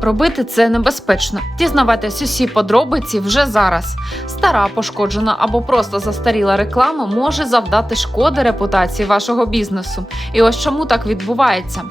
Робити це небезпечно. Дізнавайтесь усі подробиці вже зараз. Стара, пошкоджена або просто застаріла реклама може завдати шкоди репутації вашого бізнесу. І ось чому так відбувається.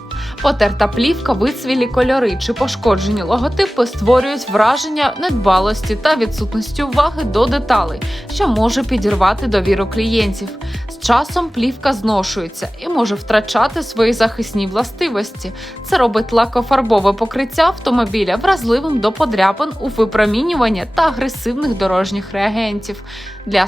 Потерта плівка, вицвілі кольори чи пошкоджені логотипи створюють враження недбалості та відсутності уваги до деталей, що може підірвати довіру клієнтів. З часом плівка зношується і може втрачати свої захисні властивості. Це робить лакофарбове покриття автомобіля вразливим до подряпин у випромінювання та агресивних дорожніх реагентів. Для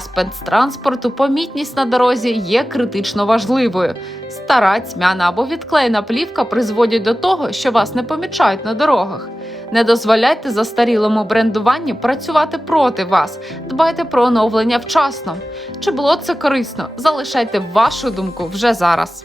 спецтранспорту помітність на дорозі є критично важливою. Стара, тьмяна або відклеєна плівка призводять до того, що вас не помічають на дорогах. Не дозволяйте застарілому брендуванню працювати проти вас. Дбайте про оновлення вчасно. Чи було це корисно? Залишайте вашу думку вже зараз.